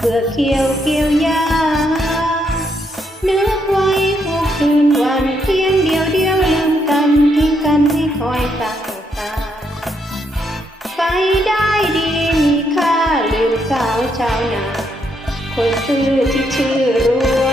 เบื่อเคียวเกี่ยวยานึกไว้หกคืนวันเพียงเดียวเดียวลืมกันทิ้งกันให้คอยตั้ตา ไปได้ดีมีค่าลืมสาวชาวนาคนซื่อที่ชื่อรู้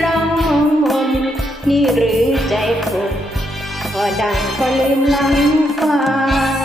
เรามมนนี่หรือใจคนพอดังก็ลืมลังฟ้า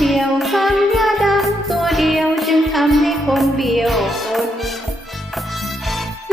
เฉียวคำว่าดังตัวเดียวจึงทำให้คนเบี้ยวตน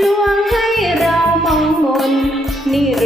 ลวงให้เรามองมนนี่